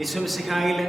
യേശുമിശിഹായിലെ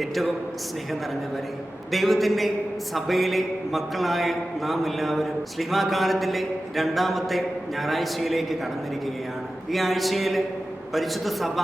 ഏറ്റവും സ്നേഹം നിറഞ്ഞവരെ. ദൈവത്തിന്റെ സഭയിലെ മക്കളായ നാം എല്ലാവരും സ്ലിഹാകാലത്തിന്റെ രണ്ടാമത്തെ ഞായറാഴ്ചയിലേക്ക് കടന്നിരിക്കുകയാണ്. ഈ ആഴ്ചയിൽ പരിശുദ്ധ സഭ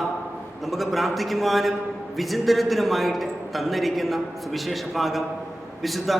നമുക്ക് പ്രാർത്ഥിക്കുവാനും വിചിന്തനത്തിനുമായിട്ട് തന്നിരിക്കുന്ന സുവിശേഷ ഭാഗം വിശുദ്ധ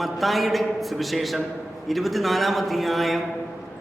മത്തായിയുടെ സുവിശേഷം ഇരുപത്തിനാലാം അധ്യായം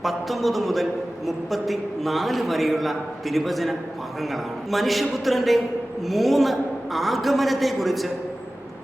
പത്തൊമ്പത് മുതൽ മുപ്പത്തി നാല് വരെയുള്ള തിരുവചന ഭാഗങ്ങളാണ്. മനുഷ്യപുത്രന്റെ മൂന്ന് ആഗമനത്തെക്കുറിച്ച്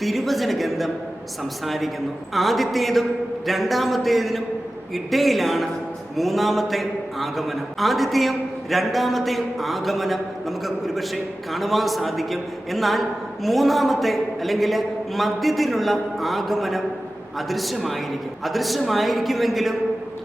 തിരുവചന ഗ്രന്ഥം സംസാരിക്കുന്നു. ആദ്യത്തേതും രണ്ടാമത്തേതിനും ഇടയിലാണ് മൂന്നാമത്തെ ആഗമനം. ആദ്യത്തെയും രണ്ടാമത്തെയും ആഗമനം നമുക്ക് ഒരുപക്ഷെ കാണുവാൻ സാധിക്കും. എന്നാൽ മൂന്നാമത്തെ അല്ലെങ്കിൽ മധ്യത്തിലുള്ള ആഗമനം അദൃശ്യമായിരിക്കും. അദൃശ്യമായിരിക്കുമെങ്കിലും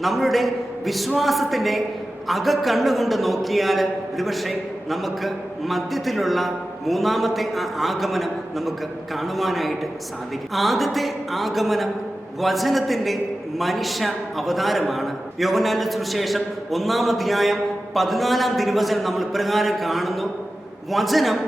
നമ്മളുടെ വിശ്വാസത്തിന്റെ അകക്കണ്ണുകൊണ്ട് നോക്കിയാൽ ഒരുപക്ഷെ നമുക്ക് മധ്യത്തിലുള്ള മൂന്നാമത്തെ ആ ആഗമനം നമുക്ക് കാണുവാനായിട്ട് സാധിക്കും. ആദ്യത്തെ ആഗമനം വചനത്തിന്റെ മനുഷ്യ അവതാരമാണ്. യോഹനാന്റെ സുവിശേഷം ഒന്നാം അധ്യായം പതിനാലാം തിരുവചനം നമ്മൾ ഇപ്രകാരം കാണുന്നു. വചനം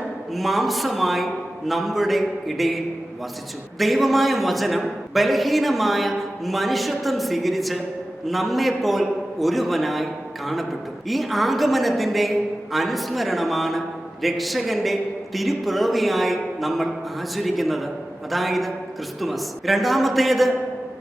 മാംസമായി നമ്മുടെ ഇടയിൽ വസിച്ചു. ദൈവമായ വചനം ബലഹീനമായ മനുഷ്യത്വം സ്വീകരിച്ച് നമ്മെപ്പോൾ ഒരുവനായി കാണപ്പെട്ടു. ഈ ആഗമനത്തിന്റെ അനുസ്മരണമാണ് രക്ഷകന്റെ തിരുപ്പിറവിയായി നമ്മൾ ആചരിക്കുന്നത് അതായത് ക്രിസ്തുമസ്. രണ്ടാമത്തേത്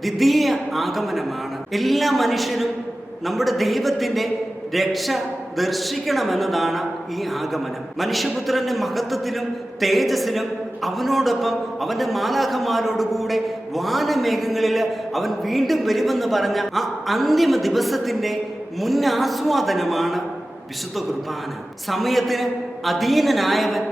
ദ്വിതീയ ആഗമനമാണ്. എല്ലാ മനുഷ്യരും നമ്മുടെ ദൈവത്തിന്റെ രക്ഷ ദർശിക്കണമെന്നതാണ് ഈ ആഗമനം. മനുഷ്യപുത്രന്റെ മഹത്വത്തിലും തേജസ്സിലും അവനോടൊപ്പം അവന്റെ മാലാഖമാരോടുകൂടെ വാനമേഘങ്ങളിൽ അവൻ വീണ്ടും വരുമെന്ന് പറഞ്ഞ ആ അന്തിമ ദിവസത്തിന്റെ മുന്നാസ്വാദനമാണ് വിശുദ്ധ കുർബാന. സമയത്തിന് അധീനനായവൻ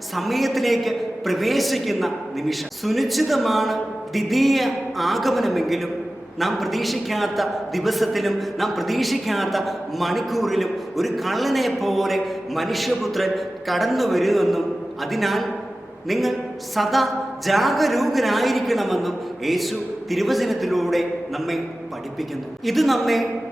സമയത്തിലേക്ക് പ്രവേശിക്കുന്ന നിമിഷം. സുനിശ്ചിതമാണ് ദ്വിതീയ ആഗമനമെങ്കിലും നാം പ്രതീക്ഷിക്കാത്ത ദിവസത്തിലും നാം പ്രതീക്ഷിക്കാത്ത മണിക്കൂറിലും ഒരു കള്ളനെ പോലെ മനുഷ്യപുത്രൻ കടന്നു വരുമെന്നും അതിനാൽ നിങ്ങൾ സദാ ജാഗരൂകരായിരിക്കണമെന്നും യേശു തിരുവചനത്തിലൂടെ നമ്മെ പഠിപ്പിക്കുന്നു. ഇത് നമ്മെ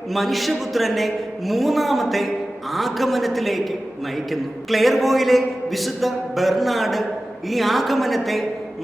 മനുഷ്യപുത്രന്റെ മൂന്നാമത്തെ ആഗമനത്തിലേക്ക് നയിക്കുന്നു. ക്ലെയർബോയിലെ വിശുദ്ധ ബെർണാഡ് ഈ ആഗമനത്തെ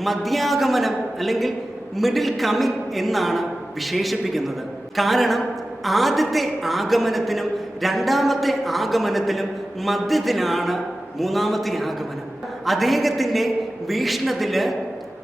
മധ്യാഗമനം അല്ലെങ്കിൽ മിഡിൽ കമ്മിങ് എന്നാണ് വിശേഷിപ്പിക്കുന്നത്. കാരണം ആദ്യത്തെ ആഗമനത്തിനും രണ്ടാമത്തെ ആഗമനത്തിലും മധ്യത്തിലാണ് മൂന്നാമത്തെ ആഗമനം. അദ്ദേഹത്തിന്റെ വീക്ഷണത്തിൽ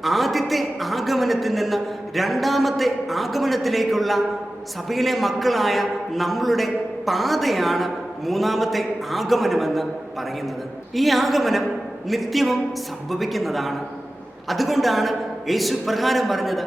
ആദ്യത്തെ ആഗമനത്തിൽ നിന്ന് രണ്ടാമത്തെ ആഗമനത്തിലേക്കുള്ള സഭയിലെ മക്കളായ നമ്മളുടെ പാതയാണ് മൂന്നാമത്തെ ആഗമനമെന്ന് പറയുന്നത്. ഈ ആഗമനം നിത്യവും സംഭവിക്കുന്നതാണ്. അതുകൊണ്ടാണ് യേശു പ്രകാരം പറഞ്ഞത്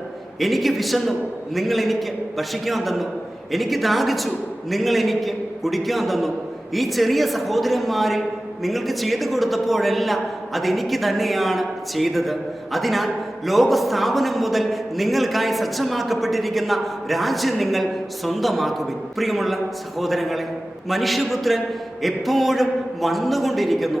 എനിക്ക് വിശന്നു നിങ്ങൾ എനിക്ക് ഭക്ഷിക്കാൻ തന്നു. എനിക്ക് ദാഹിച്ചു നിങ്ങൾ എനിക്ക് കുടിക്കാൻ തന്നു. ഈ ചെറിയ സഹോദരന്മാരിൽ നിങ്ങൾക്ക് ചെയ്തു കൊടുത്തപ്പോഴെല്ലാം അതെനിക്ക് തന്നെയാണ് ചെയ്തത്. അതിനാൽ ലോകസ്ഥാപനം മുതൽ നിങ്ങൾക്കായി സജ്ജമാക്കപ്പെട്ടിരിക്കുന്ന രാജ്യം നിങ്ങൾ സ്വന്തമാക്കുവിൻ. പ്രിയമുള്ള സഹോദരങ്ങളെ മനുഷ്യപുത്രൻ എപ്പോഴും വന്നുകൊണ്ടിരിക്കുന്നു.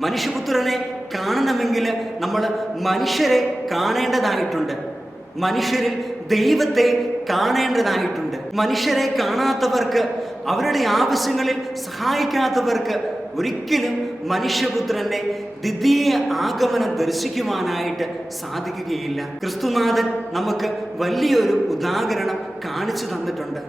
മനുഷ്യപുത്രനെ കാണണമെങ്കിൽ നമ്മൾ മനുഷ്യരെ കാണേണ്ടതായിട്ടുണ്ട്. മനുഷ്യരിൽ ദൈവത്തെ കാണേണ്ടതായിട്ടുണ്ട്. മനുഷ്യരെ കാണാത്തവർക്ക് അവരുടെ ആവശ്യങ്ങളിൽ സഹായിക്കാത്തവർക്ക് ഒരിക്കലും മനുഷ്യപുത്രന്റെ ദ്വിതീയ ആഗമനം ദർശിക്കുവാനായിട്ട് സാധിക്കുകയില്ല. ക്രിസ്തുനാഥൻ നമുക്ക് വലിയൊരു ഉദാഹരണം കാണിച്ചു തന്നിട്ടുണ്ട്.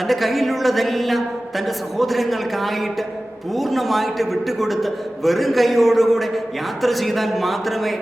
തന്റെ കയ്യിലുള്ളതെല്ലാം തന്റെ സഹോദരങ്ങൾക്കായിട്ട് പൂർണമായിട്ട് വിട്ടുകൊടുത്ത് വെറും കൈയോടുകൂടെ യാത്ര ചെയ്താൽ മാത്രമേ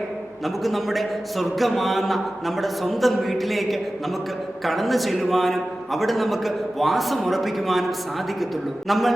നമുക്ക് നമ്മുടെ സ്വർഗമാകുന്ന നമ്മുടെ സ്വന്തം വീട്ടിലേക്ക് നമുക്ക് കടന്നു ചെല്ലുവാനും അവിടെ നമുക്ക് വാസം ഉറപ്പിക്കുവാനും സാധിക്കത്തുള്ളൂ. നമ്മൾ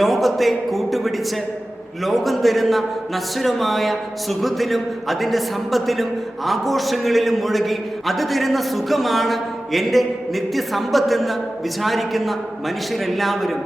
ലോകത്തെ കൂട്ടുപിടിച്ച് ലോകം തരുന്ന നശ്വരമായ സുഖത്തിലും അതിന്റെ സമ്പത്തിലും ആഘോഷങ്ങളിലും മുഴുകി അത് തരുന്ന സുഖമാണ് എന്റെ നിത്യസമ്പത്തെന്ന് വിചാരിക്കുന്ന മനുഷ്യരെല്ലാവരും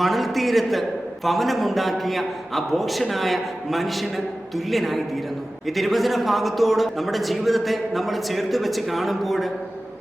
മണൽ തീരത്ത് ഭവനമുണ്ടാക്കിയ ആ ബോക്ഷനായ മനുഷ്യന് തുല്യനായി തീരുന്നു. ഈ തിരുവചന ഭാഗത്തോട് നമ്മുടെ ജീവിതത്തെ നമ്മൾ ചേർത്ത് വെച്ച് കാണുമ്പോൾ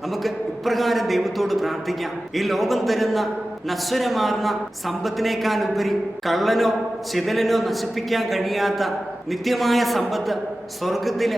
നമുക്ക് ഇപ്രകാരം ദൈവത്തോട് പ്രാർത്ഥിക്കാം. ഈ ലോകം തരുന്ന നശ്വരമാർന്ന സമ്പത്തിനേക്കാൾ ഉപരി കള്ളനോ ചിതലനോ നശിപ്പിക്കാൻ കഴിയാത്ത നിത്യമായ സമ്പത്ത് സ്വർഗത്തിൽ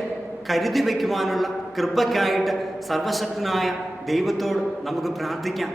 കരുതി വയ്ക്കുവാനുള്ള കൃപയ്ക്കായിട്ട് സർവശക്തനായ ദൈവത്തോട് നമുക്ക് പ്രാർത്ഥിക്കാം.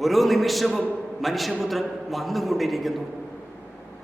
ഓരോ നിമിഷവും മനുഷ്യപുത്രൻ വന്നുകൊണ്ടിരിക്കുന്നു.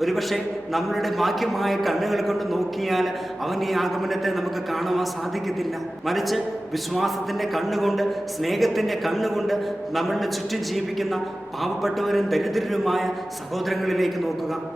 ഒരുപക്ഷെ നമ്മളുടെ ബാഹ്യമായ കണ്ണുകൾ കൊണ്ട് നോക്കിയാൽ അവന്റെ ആഗമനത്തെ നമുക്ക് കാണുവാൻ സാധിക്കത്തില്ല. മറിച്ച് വിശ്വാസത്തിന്റെ കണ്ണുകൊണ്ട് സ്നേഹത്തിന്റെ കണ്ണുകൊണ്ട് നമ്മളുടെ ചുറ്റും ജീവിക്കുന്ന പാവപ്പെട്ടവരും ദരിദ്രരുമായ സഹോദരങ്ങളിലേക്ക് നോക്കുക.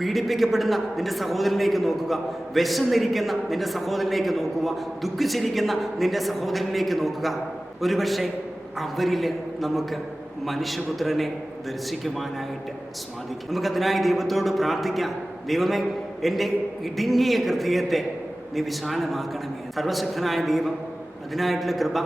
പീഡിപ്പിക്കപ്പെടുന്ന നിന്റെ സഹോദരനിലേക്ക് നോക്കുക. വിശന്നിരിക്കുന്ന നിന്റെ സഹോദരനിലേക്ക് നോക്കുക. ദുഃഖിച്ചിരിക്കുന്ന നിന്റെ സഹോദരനിലേക്ക് നോക്കുക. ഒരുപക്ഷെ അവരിൽ നമുക്ക് മനുഷ്യപുത്രനെ ദർശിക്കുവാനായിട്ട് സാധിക്കും നമുക്കതിനായി ദൈവത്തോട് പ്രാർത്ഥിക്കാം. ദൈവമേ എന്റെ ഇടുങ്ങിയ ഹൃദയത്തെ നീ വിശാലമാക്കണമേ. സർവശക്തനായ ദൈവം അതിനായിട്ടുള്ള കൃപ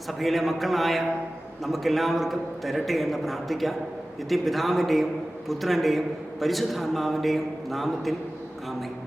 സഭയിലെ മക്കളായ നമുക്കെല്ലാവർക്കും തരട്ടെ എന്ന് പ്രാർത്ഥിക്കാം. നിത്യപിതാവിന്റെയും പുത്രന്റെയും പരിശുദ്ധാത്മാവിന്റെയും നാമത്തിൽ ആമേ